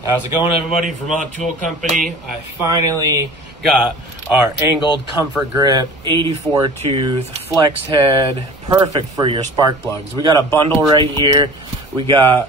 How's it going, everybody? Vermont Tool Company. I finally got our angled comfort grip, 84 tooth, flex head, perfect for your spark plugs. We got a bundle right here. We got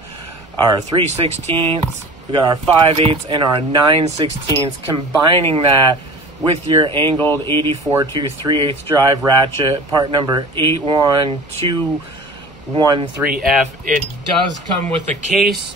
our 3 16ths, we got our 5 8ths, and our 9 16ths. Combining that with your angled 84 tooth 3 8 drive ratchet, part number 81213F. It does come with a case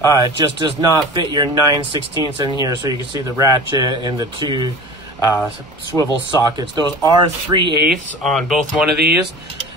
uh, it just does not fit your 9 16ths in here, so you can see the ratchet and the two uh, swivel sockets. Those are 3 eighths on both one of these.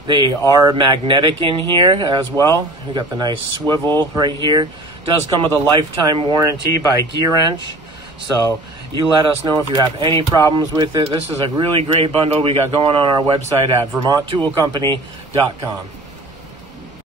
They are magnetic in here as well. We got the nice swivel right here. Does come with a lifetime warranty by GearWrench. So you let us know if you have any problems with it. This is a really great bundle we got going on our website at vermonttoolcompany.com.